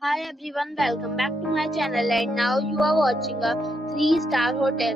Hi everyone, welcome back to my channel and now you are watching a 3 star hotel.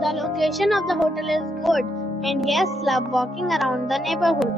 The location of the hotel is good and guests love walking around the neighborhood.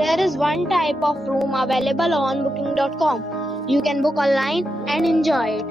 There is one type of room available on booking.com. You can book online and enjoy it.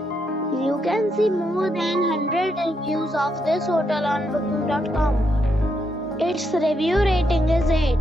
You can see more than 100 reviews of this hotel on booking.com. Its review rating is 8,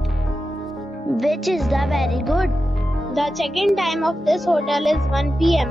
which is the very good. The check-in time of this hotel is 1 p.m.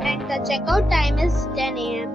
and the checkout time is 10 a.m.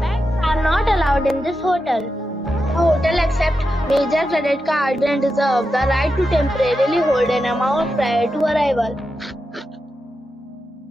Pets are not allowed in this hotel. The hotel accepts major credit cards and reserves the right to temporarily hold an amount prior to arrival.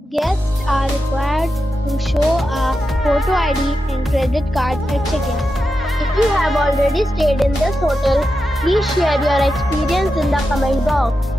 Guests are required to show a photo ID and credit card at check-in. If you have already stayed in this hotel, please share your experience in the comment box.